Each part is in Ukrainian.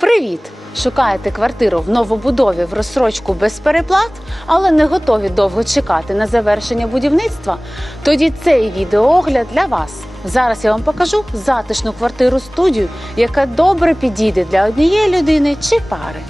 Привіт! Шукаєте квартиру в новобудові в розсрочку без переплат, але не готові довго чекати на завершення будівництва? Тоді цей відеоогляд для вас. Зараз я вам покажу затишну квартиру студію, яка добре підійде для однієї людини чи пари.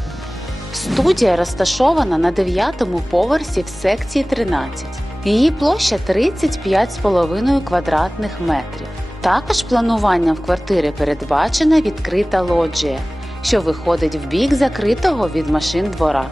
Студія розташована на 9-му поверсі в секції 13. Її площа 35,5 квадратних метрів. Також плануванням в квартирі передбачена відкрита лоджія, що виходить в бік закритого від машин двора.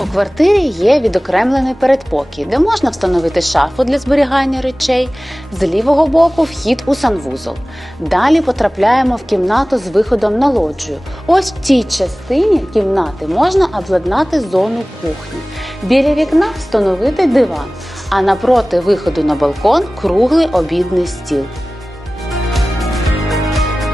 У квартирі є відокремлений передпокій, де можна встановити шафу для зберігання речей. З лівого боку вхід у санвузол. Далі потрапляємо в кімнату з виходом на лоджію. Ось в цій частині кімнати можна обладнати зону кухні. Біля вікна встановити диван, а напроти виходу на балкон круглий обідний стіл.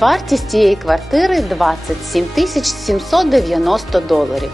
Вартість цієї квартири 27 тисяч 790 доларів.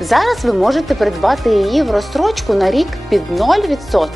Зараз ви можете придбати її в розстрочку на рік під 0%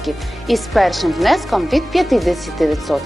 із першим внеском від 50%.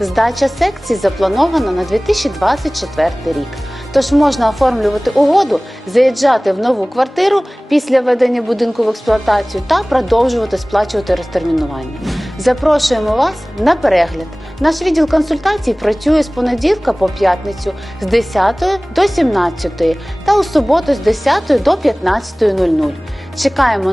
Здача секції запланована на 2024 рік. Тож можна оформлювати угоду, заїжджати в нову квартиру після введення будинку в експлуатацію та продовжувати сплачувати розтермінування. Запрошуємо вас на перегляд. Наш відділ консультацій працює з понеділка по п'ятницю з 10 до 17 та у суботу з 10 до 15.00. Чекаємо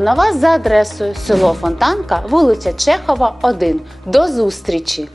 на вас за адресою село Фонтанка, вулиця Чехова, 1. До зустрічі!